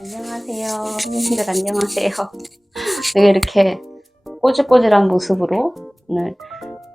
안녕하세요. 선생님들 안녕하세요. 네, 이렇게 꼬질꼬질한 모습으로 오늘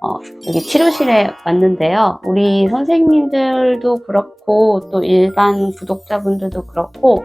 어, 여기 치료실에 왔는데요. 우리 선생님들도 그렇고 또 일반 구독자분들도 그렇고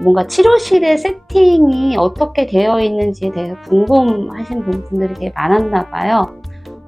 뭔가 치료실의 세팅이 어떻게 되어 있는지에 대해서 궁금하신 분들이 되게 많았나 봐요.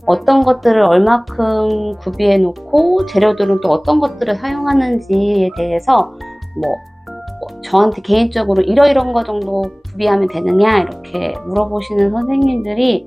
어떤 것들을 얼마큼 구비해 놓고 재료들은 또 어떤 것들을 사용하는지에 대해서 뭐뭐 저한테 개인적으로 이러이런 거 정도 구비하면 되느냐 이렇게 물어보시는 선생님들이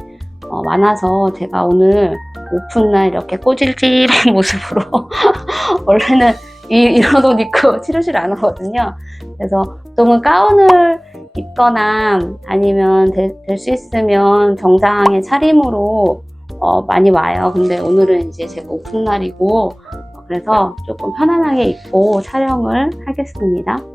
어, 많아서 제가 오늘 오픈날 이렇게 꼬질찔한 모습으로 원래는 이, 이런 옷 입고 치료실 안 오거든요. 그래서 보통은 가운을 입거나 아니면 될 수 있으면 정장의 차림으로 어, 많이 와요. 근데 오늘은 이제 제가 오픈 날이고 어, 그래서 조금 편안하게 입고 촬영을 하겠습니다.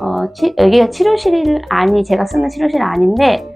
어, 치- 여기가 치료실 아니 제가 쓰는 치료실 아닌데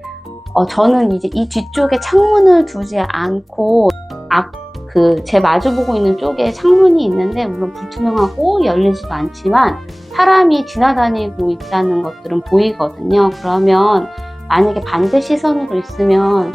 어, 저는 이제 이 뒤쪽에 창문을 두지 않고 앞 그 제 마주 보고 있는 쪽에 창문이 있는데 물론 불투명하고 열리지도 않지만 사람이 지나다니고 있다는 것들은 보이거든요. 그러면 만약에 반대 시선으로 있으면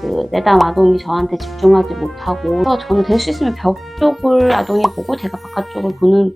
그 내담 아동이 저한테 집중하지 못하고 그래서 저는 될 수 있으면 벽 쪽을 아동이 보고 제가 바깥쪽을 보는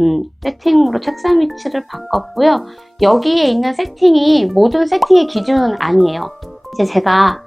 음, 세팅으로 책상 위치를 바꿨고요. 여기에 있는 세팅이 모든 세팅의 기준은 아니에요. 이제 제가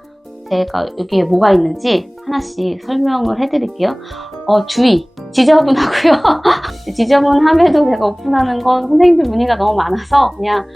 제가 여기에 뭐가 있는지 하나씩 설명을 해드릴게요. 어, 주의 지저분하고요. 지저분함에도 제가 오픈하는 건 선생님들 문의가 너무 많아서 그냥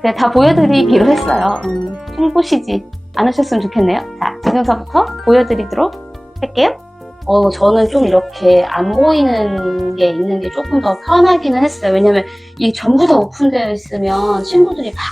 그냥 다 보여드리기로 했어요. 음, 좀 보시지 않으셨으면 좋겠네요. 자, 지금서부터 보여드리도록 할게요. 어, 저는 좀 이렇게 안 보이는 게 있는 게 조금 더 편하기는 했어요. 왜냐면 이게 전부 다 오픈되어 있으면 친구들이 막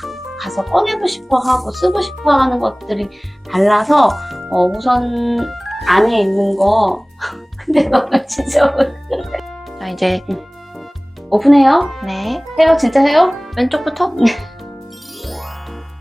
가서 꺼내고 싶어 하고 쓰고 싶어 하는 것들이 달라서 어, 우선 안에 있는 거 근데 너무 지저분 자, 이제, 오픈해요? 네. 해요? 진짜 해요? 왼쪽부터?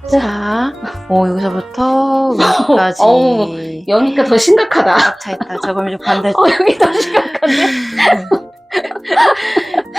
자, 오, 여기서부터 여기까지. 어우, 여기가 더 심각하다 꽉 차 있다. 자, 그럼 이제 반대. 어 여기 더 심각한데?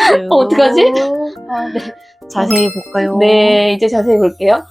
쭉. 어, 어떡하지? 아, 네. 자세히 볼까요? 네 이제 자세히 볼게요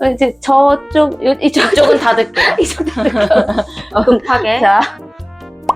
어, 이제 저쪽 요- 이쪽 이쪽은 닫을게요. 이쪽 어, 급하게. 자,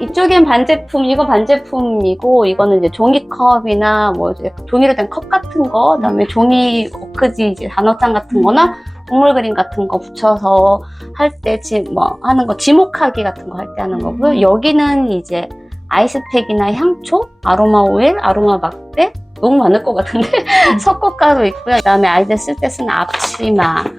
이쪽엔 반제품, 이거 반제품이고, 이거는 이제 종이컵이나 뭐 종이로 된 컵 같은 거, 그다음에 종이 워크지 이제 단어장 같은 거나 동물 그림 같은 거 붙여서 할때뭐 하는 거 지목하기 같은 거 할 때 하는 거고요. 음. 여기는 이제 아이스팩이나 향초, 아로마 오일, 아로마 막대 너무 많을 것 같은데 석고가루 있고요. 그다음에 아이들 쓸 때 쓰는 앞치마,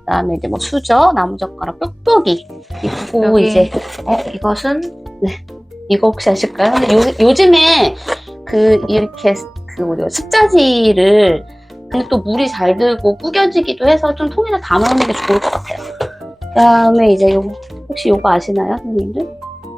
그다음에 이제 뭐 수저, 나무젓가락, 뾱뾱이 있고 여기. 이제 어, 이것은? 이거 혹시 아실까요? 요, 요즘에 그 이렇게 그 뭐죠 습자지를 근데 또 물이 잘 들고 구겨지기도 해서 좀 통에다 담아놓는 게 좋을 것 같아요. 그다음에 이제 요거 혹시 요거 아시나요, 선생님들?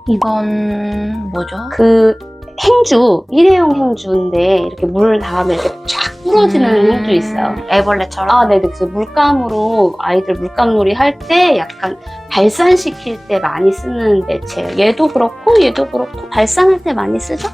이건 뭐죠? 그 행주 일회용 행주인데 이렇게 물 닿으면 이렇게 쫙 부러지는 음, 행주 있어요. 애벌레처럼? 아, 네, 그래서 물감으로 아이들 물감놀이 할 때 약간 발산시킬 때 많이 쓰는 매체예요. 얘도 그렇고 얘도 그렇고 발산할 때 많이 쓰죠.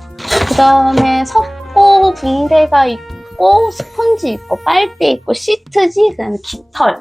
그 다음에 석고 붕대가 있고 스펀지 있고 빨대 있고 시트지 그다음에 깃털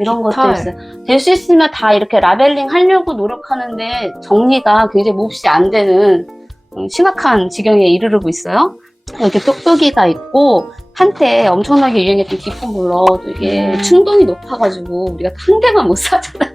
이런 것도 깃털. 있어요. 될 수 있으면 다 이렇게 라벨링 하려고 노력하는데 정리가 굉장히 몹시 안 되는 음, 심각한 지경에 이르르고 있어요. 이렇게 뾱뾱이가 있고 한때 엄청나게 유행했던 기품블러 이게 음. 충동이 높아가지고 우리가 한 개만 못 사잖아요.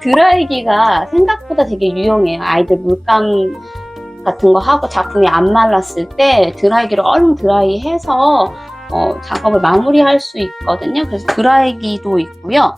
드라이기가 생각보다 되게 유용해요. 아이들 물감 같은 거 하고 작품이 안 말랐을 때 드라이기로 얼른 드라이해서 어, 작업을 마무리할 수 있거든요. 그래서 드라이기도 있고요.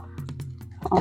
어,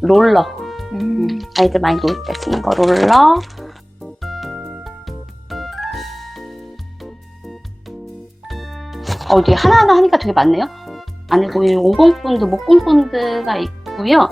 롤러 음. 아이들 많이 놀 때 쓰는 거 롤러 어, 이게 하나하나 하니까 되게 많네요. 안에 보이는 오공본드, 목공본드가 있고요.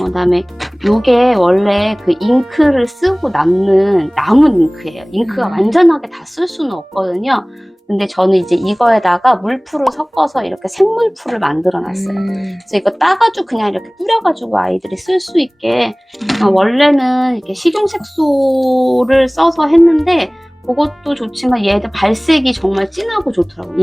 어, 그다음에 이게 원래 그 잉크를 쓰고 남는 남은 잉크예요. 잉크가 음. 완전하게 다 쓸 수는 없거든요. 근데 저는 이제 이거에다가 물풀을 섞어서 이렇게 생물풀을 만들어 놨어요. 음. 그래서 이거 따가지고 그냥 이렇게 뿌려가지고 아이들이 쓸 수 있게 어, 원래는 이렇게 식용색소를 써서 했는데 그것도 좋지만 얘들 발색이 정말 진하고 좋더라고요.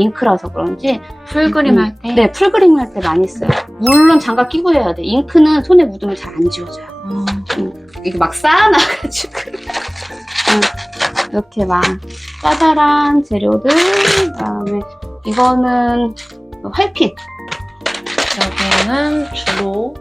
잉크라서 그런지. 풀그림 음, 할 때. 네, 풀그림 할 때 많이 써요. 물론 장갑 끼고 해야 돼. 잉크는 손에 묻으면 잘 안 지워져요. 어, 이게 막 쌓아놔가지고. 음, 이렇게 막 짜잘한 재료들. 그 다음에 이거는 활핀. 여기는 주로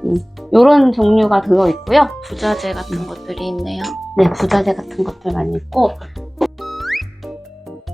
요런 종류가 들어있고요. 부자재 같은 것들이 있네요. 네, 부자재 같은 것들 많이 있고.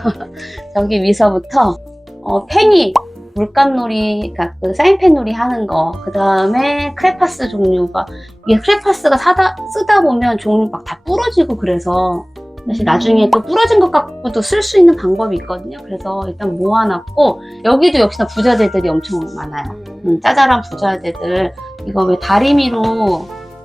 여기 위서부터, 어, 팽이, 물감놀이, 그러니까 그 사인펜 놀이 하는 거, 그 다음에 크레파스 종류가, 이게 크레파스가 사다, 쓰다 보면 종류 막 다 부러지고 그래서, 사실 나중에 또 부러진 것 갖고도 쓸 수 있는 방법이 있거든요. 그래서 일단 모아놨고, 여기도 역시나 부자재들이 엄청 많아요. 음, 짜잘한 부자재들 이거 왜 다리미로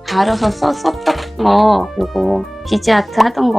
다려서 써, 썼던 거 그리고 비즈 아트 하던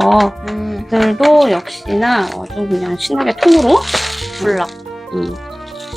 음, 것들도 역시나 어, 좀 그냥 신나게 통으로? 블럭. 음.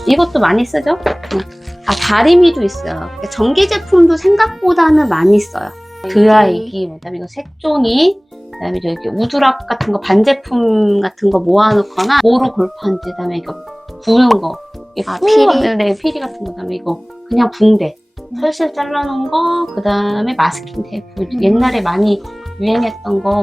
이것도 많이 쓰죠? 음. 아 다리미도 있어요. 전기 제품도 생각보다는 많이 써요. 드라이기 그다음에 이거 색종이 그다음에 저기 우드락 같은 거 반제품 같은 거 모아놓거나 모로 골판지 그다음에 이거 부는 거. 이거 아, 피리? 네 피리 같은 거 그다음에 이거 그냥 붕대 설실 잘라놓은 거 그 다음에 마스킹 테이프 음. 옛날에 많이 유행했던 거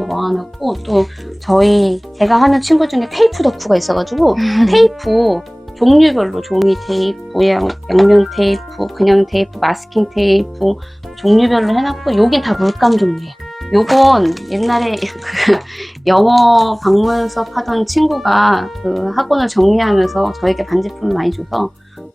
모아놓고 또 저희 제가 하는 친구 중에 테이프 덕후가 있어가지고 테이프 종류별로 종이 테이프, 양- 양면 테이프, 그냥 테이프, 마스킹 테이프 종류별로 해놨고 여긴 다 물감 종류예요. 요건 옛날에 그 영어 방문 수업 하던 친구가 그 학원을 정리하면서 저에게 반제품을 많이 줘서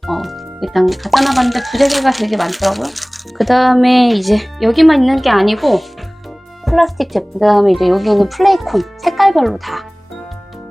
어, 일단 갖다 놔봤는데 부재기가 되게 많더라고요. 그 다음에 이제 여기만 있는 게 아니고 플라스틱 제품, 그 다음에 이제 여기는 플레이콘 색깔별로 다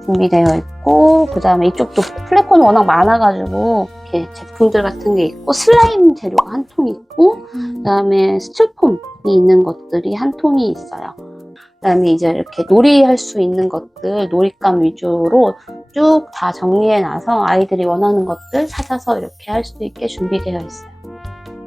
준비되어 있고 그 다음에 이쪽도 플레이콘이 워낙 많아가지고 이렇게 제품들 같은 게 있고 슬라임 재료가 한 통 있고 그 다음에 스틸폼이 있는 것들이 한 통이 있어요. 그 다음에 이제 이렇게 놀이할 수 있는 것들, 놀잇감 위주로 쭉 다 정리해 놔서 아이들이 원하는 것들 찾아서 이렇게 할 수 있게 준비되어 있어요.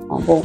어, 뭐,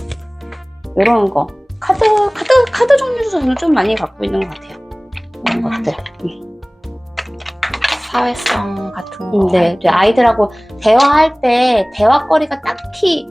이런 거. 카드, 카드, 카드 종류도 저는 좀 많이 갖고 있는 것 같아요. 이런 음. 것들. 음. 사회성 같은 거. 음, 네, 아이들하고 대화할 때 대화거리가 딱히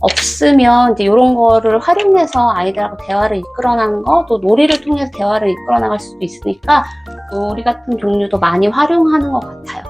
없으면 이제 이런 거를 활용해서 아이들하고 대화를 이끌어나는 거, 또 놀이를 통해서 대화를 이끌어 나갈 수도 있으니까 놀이 같은 종류도 많이 활용하는 것 같아요.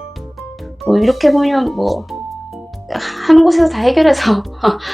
뭐 이렇게 보면 뭐 한 곳에서 다 해결해서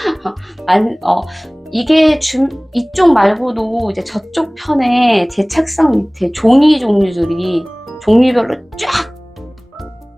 안, 어, 이게 줌, 이쪽 말고도 이제 저쪽 편에 제 책상 밑에 종이 종류들이 종류별로 쫙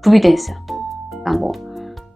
구비되어 있어요. 그러니까 뭐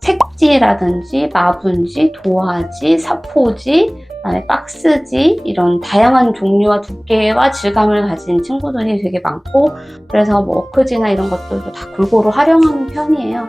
책지라든지 마분지, 도화지, 사포지, 그다음에 박스지 이런 다양한 종류와 두께와 질감을 가진 친구들이 되게 많고 그래서 뭐 워크지나 이런 것들도 다 골고루 활용하는 편이에요.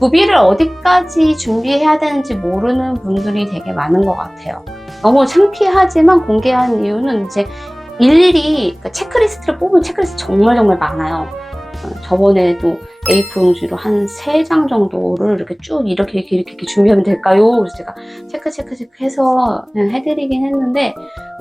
구비를 어디까지 준비해야 되는지 모르는 분들이 되게 많은 것 같아요. 너무 창피하지만 공개한 이유는 이제 일일이 그러니까 체크리스트를 뽑으면 체크리스트 정말 정말 많아요. 어, 저번에도 A4 용지로 한 세 장 정도를 이렇게 쭉 이렇게 이렇게 이렇게, 이렇게 준비하면 될까요? 그래서 제가 체크 체크 체크 해서 그냥 해드리긴 했는데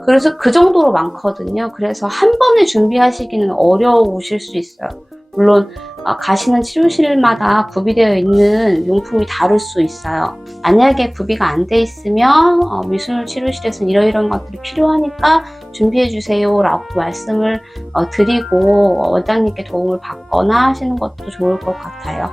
그래서 그 정도로 많거든요. 그래서 한 번에 준비하시기는 어려우실 수 있어요. 물론 어, 가시는 치료실마다 구비되어 있는 용품이 다를 수 있어요. 만약에 구비가 안 돼 있으면 어, 미술 치료실에서는 이러이러한 것들이 필요하니까 준비해 주세요 라고 말씀을 어, 드리고 어, 원장님께 도움을 받거나 하시는 것도 좋을 것 같아요.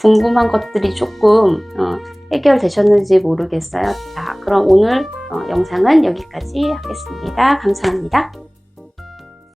궁금한 것들이 조금 어, 해결되셨는지 모르겠어요. 자, 그럼 오늘 어, 영상은 여기까지 하겠습니다. 감사합니다.